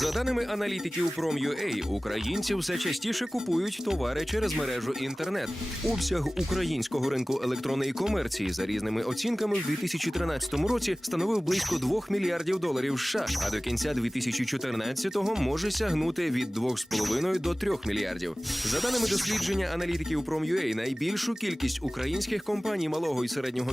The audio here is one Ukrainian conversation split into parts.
За даними аналітиків Prom.ua, українці все частіше купують товари через мережу інтернет. Обсяг українського ринку електронної комерції за різними оцінками в 2013 році становив близько 2 мільярдів доларів США, а до кінця 2014-го може сягнути від 2,5 до 3 мільярдів. За даними дослідження аналітиків Prom.ua, найбільшу кількість українських компаній малого і середнього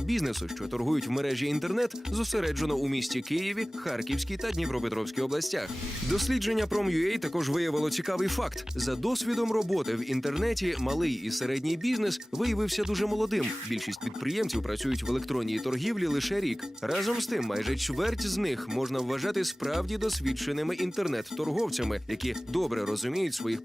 бізнесу, що торгують в мережі інтернет, зосереджено у місті Києві, Харківській та Дніпропетровській областях. Дослідження Prom.ua також виявило цікавий факт: за досвідом роботи в інтернеті, малий і середній бізнес виявився дуже молодим. Більшість підприємців працюють в електронній торгівлі лише рік. Разом з тим, майже чверть з них можна вважати справді досвідченими інтернет-торговцями, які добре розуміють своїх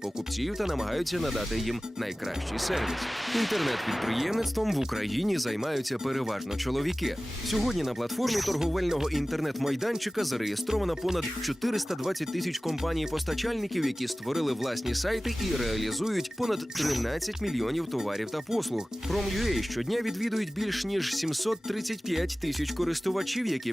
покупців та намагаються надати їм найкращий сервіс. Інтернет-підприємництвом в Україні займаються переважно чоловіки. Сьогодні на платформі торговельного інтернет-майданчика зареєстровано понад 420 тисяч компаній-постачальників, які створили власні сайти і реалізують понад 13 мільйонів товарів та послуг. Prom.ua щодня відвідують більш ніж 735 тисяч користувачів, які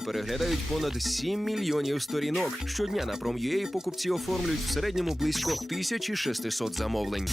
переглядають понад 7 мільйонів сторінок. Щодня на Prom.ua покупці оформлюють в середньому близько 1600 замовлень.